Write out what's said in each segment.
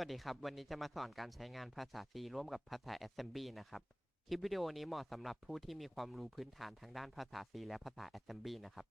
วัสดีครับ วันนี้จะมาสอนการใช้งานภาษา C ร่วมกับภาษา Assembly นะครับ คลิปวิดีโอนี้เหมาะสำหรับผู้ที่มีความรู้พื้นฐานทางด้านภาษา C และภาษา Assembly นะครับ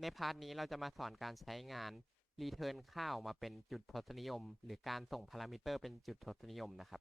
ในพาร์ทนี้เราจะมาสอนการใช้งาน return ค่าออกมาเป็นจุดทศนิยม หรือการส่งพารามิเตอร์เป็นจุดทศนิยมนะครับ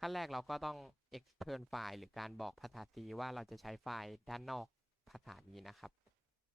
ขั้นแรกเราก็ต้อง extern ไฟล์หรือการบอกภาษา C ว่าเราจะใช้ไฟล์ด้านนอกภาษานี้นะครับ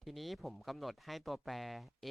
ทีนี้ผมกำหนดให้ตัวแปร a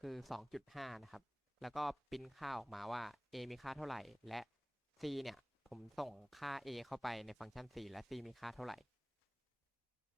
คือ 2.5 นะครับ แล้วก็ปริ้นค่าออกมาว่า a มีค่าเท่าไหร่ และ c เนี่ย ผมส่งค่า a เข้าไปในฟังก์ชัน c และ c มีค่าเท่าไหร่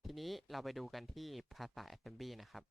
ทีนี้เราไปดูกันที่ภาษา assembly นะครับ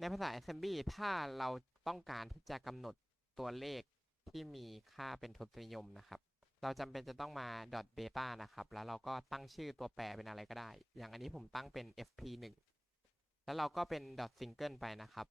ในภาษา assembly ถ้าเราต้องการที่จะกำหนดตัวเลขที่มีค่าเป็นทศนิยมนะครับ เราจำเป็นจะต้องมา dot beta นะครับ แล้วเราก็ตั้งชื่อตัวแปรเป็นอะไรก็ได้ อย่างอันนี้ผมตั้งเป็น fp1 แล้วเราก็เป็น dot single ไปนะครับ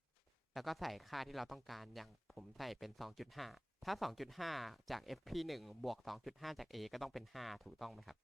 แล้วก็ใส่ค่าที่เราต้องการอย่างผมใส่เป็น 2.5 ถ้า 2.5 จาก fp1 บวก 2.5 จาก a ก็ต้องเป็น 5 ถูกต้องไหมครับ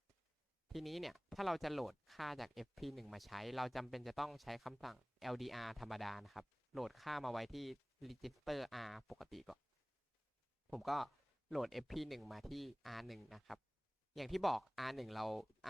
ทีนี้เนี่ย ถ้าเราจะโหลดค่าจาก fp1 มาใช้ เราจำเป็นจะต้องใช้คำสั่ง ldr ธรรมดานะครับ โหลดค่ามาไว้ที่ register r ปกติก่อน ผมก็โหลด fp1 มาที่ r1 นะครับอย่างที่บอก r1 เรา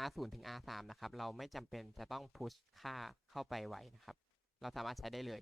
r0 ถึง r3 นะครับ เราไม่จำเป็นจะต้อง push ค่าเข้าไปไว้นะครับ เราสามารถใช้ได้เลย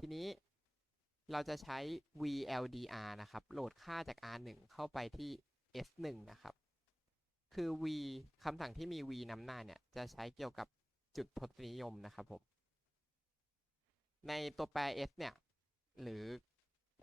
ทีนี้เราจะใช้ VLDR นะครับ โหลดค่าจาก R1 เข้าไปที่ S1 นะครับ คือ V คำสั่งที่มี V นำหน้าเนี่ย จะใช้เกี่ยวกับจุดทศนิยมนะครับผม ในตัวแปร S เนี่ย หรือ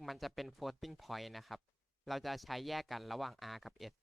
มันจะเป็น floating point นะครับ เราจะใช้แยกกันระหว่าง R กับ S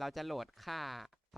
เราจะโหลดค่า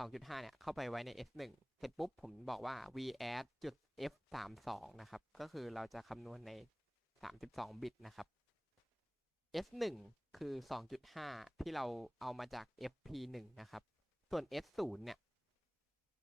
2.5 เนี่ย เข้าไปไว้ใน S1 เสร็จปุ๊บ ผมบอกว่า v add จุด f 3 2นะครับ ก็คือเราจะคำนวณใน 32 บิตนะครับ S1 คือ 2.5 ที่เราเอามาจาก FP1 นะครับ ส่วน S0 เนี่ย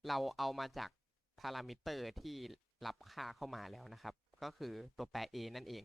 เราเอามาจากพารามิเตอร์ที่รับค่าเข้ามาแล้วนะครับ ก็คือตัวแปร A นั่นเอง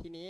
ทีนี้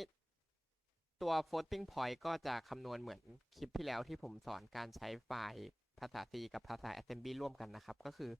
ตัว floating point ก็จะคำนวณเหมือนคลิปที่แล้วที่ผมสอนการใช้ไฟล์ ภาษา C กับภาษา Assembly ร่วมกันนะครับ ก็คือ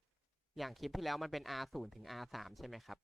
อย่างคลิปที่แล้วมันเป็น R0 ถึง R3 ใช่ไหมครับ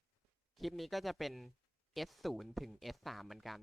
คลิปนี้ก็จะเป็น S0 ถึง S3 เหมือนกัน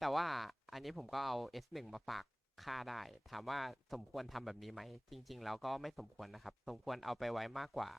แต่ว่าอันนี้ผมก็เอา S1 มาฝากค่าได้ ถามว่าสมควรทำแบบนี้ไหม จริง ๆ แล้วก็ไม่สมควรนะครับ สมควรเอาไปไว้มากกว่า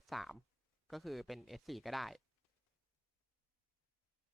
S3 ก็คือเป็น S4 ก็ได้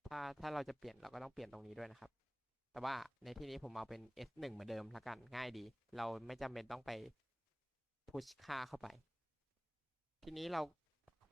ถ้าถ้าเราจะเปลี่ยนเราก็ต้องเปลี่ยนตรงนี้ด้วยนะครับ แต่ว่าในที่นี้ผมเอาเป็น S1 เหมือนเดิมละกันง่ายดี เราไม่จำเป็นต้องไป พุชค่าเข้าไป ทีนี้เรา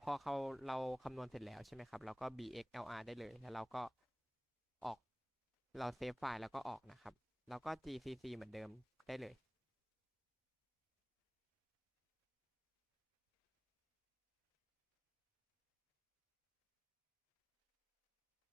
พอเขาเราคำนวณเสร็จแล้วใช่ไหมครับ เราก็ bxlr ได้เลย แล้วเราก็ออกเราเซฟไฟล์แล้วก็ออกนะครับ แล้วก็ gcc เหมือนเดิมได้เลย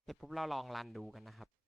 เสร็จปุ๊บเราลองรันดูกันนะครับ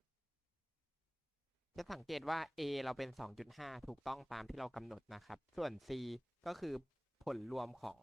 จะสังเกตว่า A เราเป็น 2.5 ถูกต้องตามที่เรากำหนดนะครับ ส่วน C ก็คือผลรวมของ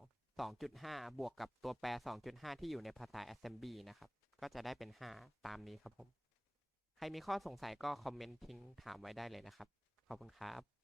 2.5 บวกกับตัวแปร 2.5 ที่อยู่ในภาษา assembly นะครับ ก็จะได้เป็น 5 ตามนี้ครับผม ใครมีข้อสงสัยก็คอมเมนต์ทิ้งถามไว้ได้เลยนะครับ ขอบคุณครับ